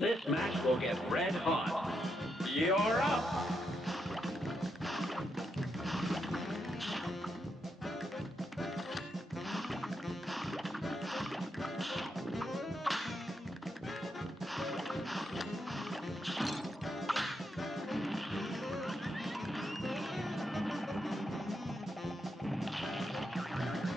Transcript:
This match will get red hot. You're up!